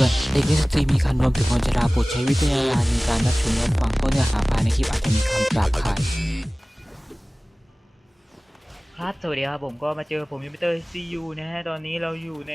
ตือนเด็กนิสตรีมีคันรวมถึงคนชราโปรดใช้วิจารณญาณในการรับชมรับฟังเพราะเนื้อหาภายในคลิปอาจจะมีคำหยาบคายครับสวัสดีครับผมก็มาเจอผมยูปิเตอร์ซียูนะฮะตอนนี้เราอยู่ใน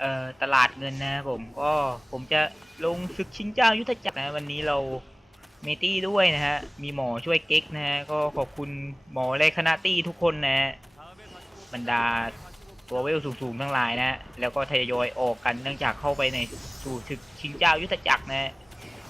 เอ่อตลาดเงินนะผมก็ผมจะลงศึกชิงเจ้ายุทธจักรนะวันนี้เราเมตี้ด้วยนะฮะมีหมอช่วยเก๊กนะฮะก็ขอบคุณหมอและคณะตี้ทุกคนนะบรรดา ตัวเวลสูงๆทั้งหลายนะ แล้วก็ทยอยออกกันเนื่องจากเข้าไปในสู่ศึกชิงเจ้ายุทธจักรนะ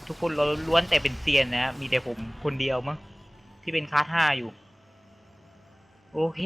ทุกคนล้วนแต่เป็นเซียนนะ มีแต่ผมคนเดียวมั้งที่เป็นคาสห้าอยู่ โอเค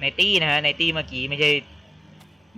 ในตี้นะฮะในตี้เมื่อกี้ไม่ใช่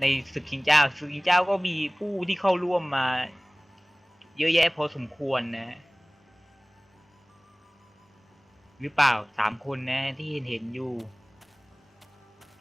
ในศึกชิงเจ้าศึกชิงเจ้าก็มีผู้ที่เข้าร่วมมา เยอะแยะพอสมควรนะฮะหรือเปล่าสามคนนะที่เห็นเห็นอยู่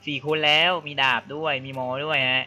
สี่คนแล้วมีดาบด้วยมีมอด้วยฮะ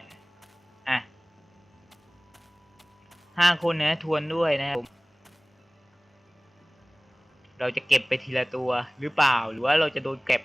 อะห้าคนนะทวนด้วยนะครับเราจะเก็บไปทีละตัวหรือเปล่าหรือว่าเราจะโดนเก็บ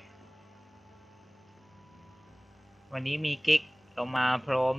วันนี้มีกิ๊กเรามาพร้อม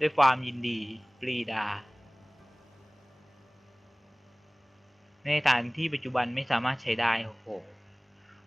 ด้วยความยินดีปรีดา ในสถานที่ปัจจุบันไม่สามารถใช้ได้โอ้โห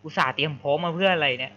อุตส่าห์เตรียมพร้อมมาเพื่ออะไรเนี่ย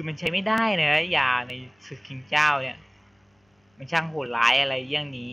คือมันใช้ไม่ได้นะยาในศึกคิงเจ้าเนี่ย มันช่างโหดร้ายอะไรอย่างนี้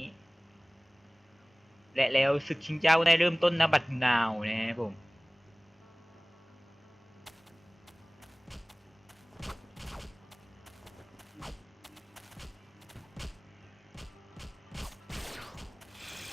และแล้วศึกชิงเจ้าได้เริ่มต้นนบัดนาวนะครับผม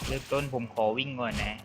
เริ่มต้นผมขอวิ่งก่อนนะ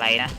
ไรนะ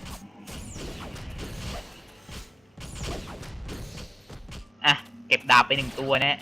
อะ เก็บดาบไปหนึ่งตัวนะ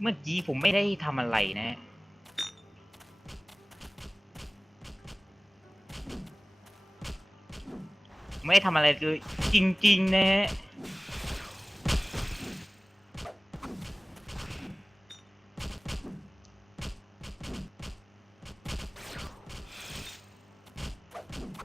เมื่อกี้ผมไม่ได้ทำอะไรนะ ไม่ทำอะไรเลยจริง ๆ นะฮะ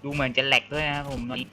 ดูเหมือนจะแหลกด้วยนะครับผมตอนนี้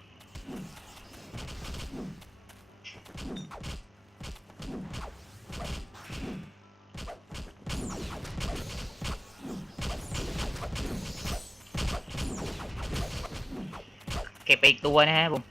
เก็บไปอีกตัวนะครับผม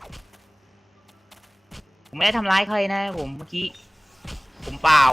ผมไม่ได้ทำร้ายใครนะผมเมื่อกี้ ผมเปล่า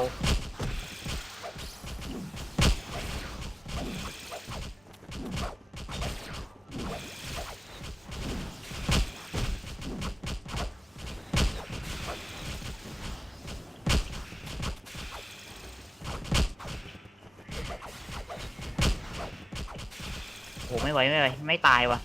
ไม่ไหวไม่ไหวไม่ตายวะ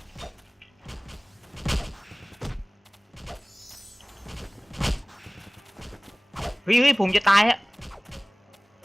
เฮ้ยเฮ้ยผมจะตายฮะ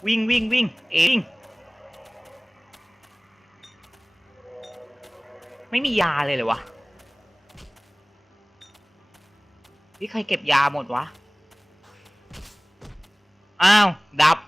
วิ่งวิ่งวิ่งเอวิ่งไม่มียาเลยเหรอวะนี่ใครเก็บยาหมดวะ อ้าว ดับ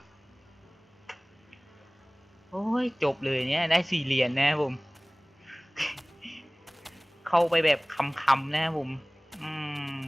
โอ้ย จบเลยเนี่ย ได้สี่เหรียญนะครับผม เข้าไปแบบคำๆนะครับผม อืม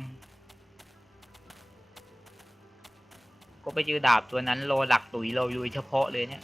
ก็ไปเจอดาบตัวนั้นโลดักตุ๋ยเราโดยเฉพาะเลยเนี่ย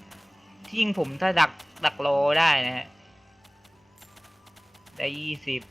ที่จริงผมถ้าดักดักโลได้นะฮะ ได้ยี่สิบ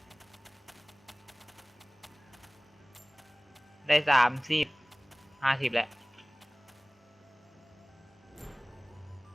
ได้สามสิบ ห้าสิบแหล้ว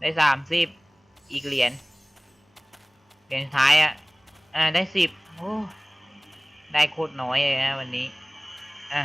ได้สามสิบ อีกเหรียญ เหรียญท้ายอะ่ะ อ่าได้สิบโอ้ได้โคตรน้อยเลยนะวันนี้ อะ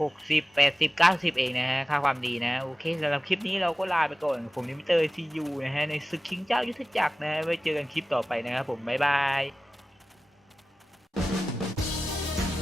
หกสิบแปดสิบเก้าสิบเองนะฮะ ค่าความดีนะ โอเคสำหรับคลิปนี้เราก็ลาไปก่อน ผมนิมิเตอร์ซียูนะฮะ ในศึกคิงเจ้ายุทธจักรนะไว้เจอกันคลิปต่อไปนะครับผม บ๊ายบาย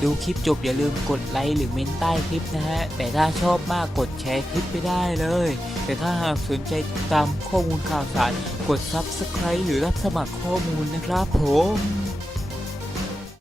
ดูคลิปจบอย่าลืมกดไลค์หรือเมนใต้คลิปนะฮะ แต่ถ้าชอบมากกดแชร์คลิปไปได้เลย แต่ถ้าหากสนใจติดตามข้อมูลข่าวสาร กด Subscribe หรือรับสมัครข้อมูลนะครับผม